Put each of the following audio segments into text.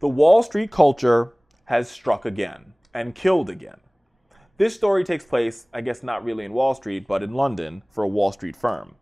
The Wall Street culture has struck again and killed again. This story takes place, I guess, not really in Wall Street, but in London for a Wall Street firm.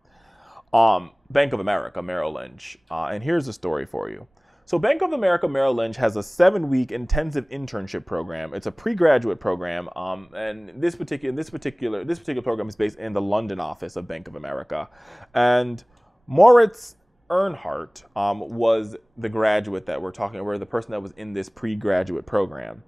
Um, Bank of America, Merrill Lynch. Uh, and here's the story for you. So, Bank of America Merrill Lynch has a seven week intensive internship program. It's a pre graduate program. Um, and this particular, this, particular, this particular program is based in the London office of Bank of America. And Moritz Erhardt um, was the graduate that we're talking about, the person that was in this pre graduate program.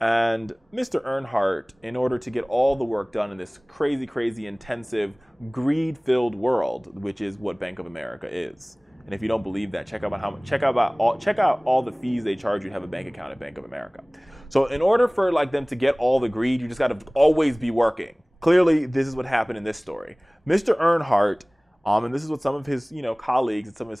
And Mr. Erhardt, in order to get all the work done in this crazy, crazy, intensive, greed filled world, which is what Bank of America is. And if you don't believe that, check out how check out all check out all the fees they charge you to have a bank account at Bank of America. So in order for like them to get all the greed, you just got to always be working. Clearly, this is what happened in this story. Mr. Erhardt, um, and this is what some of his you know colleagues and some of his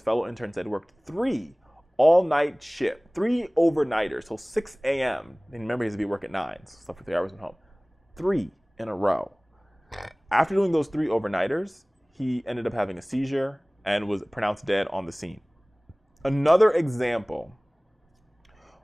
fellow interns had worked three all night shift, three overnighters till 6 a.m. And remember, he has to be work at 9, so stuff for three hours at home. Three in a row. After doing those three overnighters, he ended up having a seizure and was pronounced dead on the scene. Another example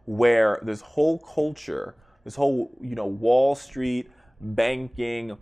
where this whole culture, this whole, you know, Wall Street banking,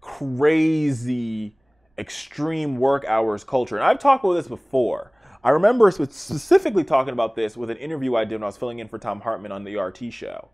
crazy, extreme work hours culture. And I've talked about this before. I remember specifically talking about this with an interview I did when I was filling in for Thom Hartmann on the RT show,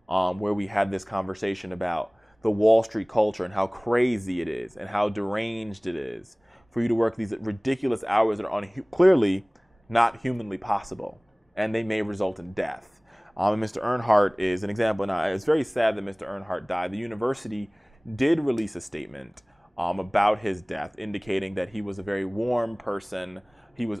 um, where we had this conversation about the Wall Street culture and how crazy it is and how deranged it is for you to work these ridiculous hours that are clearly not humanly possible, and they may result in death. Um, and Mr. Erhardt is an example. Now, it's very sad that Mr. Erhardt died. The university did release a statement um, about his death, indicating that he was a very warm person he was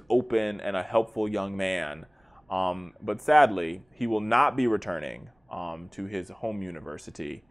open and a helpful young man. Um, but sadly, he will not be returning um, to his home university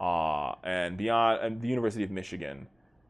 uh, and beyond and the University of Michigan,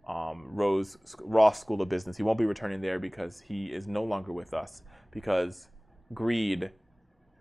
um, Rose Ross School of Business. He won't be returning there because he is no longer with us because greed,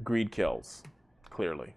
greed kills, clearly.